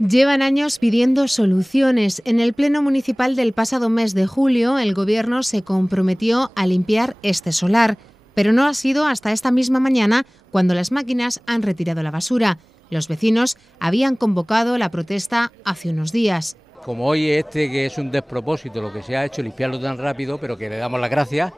Llevan años pidiendo soluciones. En el Pleno Municipal del pasado mes de julio, el Gobierno se comprometió a limpiar este solar, pero no ha sido hasta esta misma mañana cuando las máquinas han retirado la basura. Los vecinos habían convocado la protesta hace unos días. Como hoy este, que es un despropósito lo que se ha hecho, limpiarlo tan rápido, pero que le damos las gracias,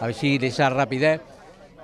a ver si esa rapidez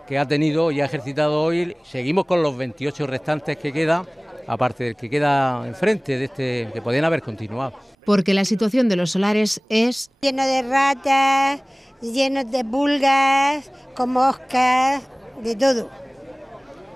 que ha tenido y ha ejercitado hoy, seguimos con los 28 restantes que quedan aparte del que queda enfrente de este, que podían haber continuado. Porque la situación de los solares es... Lleno de ratas, lleno de pulgas, con moscas, de todo.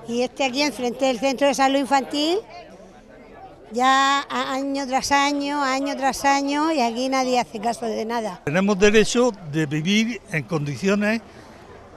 Y este aquí enfrente del centro de salud infantil, ya año tras año, año tras año, y aquí nadie hace caso de nada. Tenemos derecho de vivir en condiciones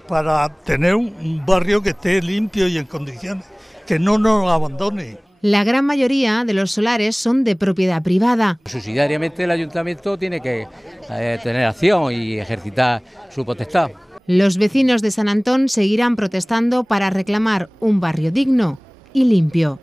para tener un barrio que esté limpio y en condiciones, que no nos abandone. La gran mayoría de los solares son de propiedad privada. Subsidiariamente el ayuntamiento tiene que eh, tener acción y ejercitar su potestad. Los vecinos de San Antón seguirán protestando para reclamar un barrio digno y limpio.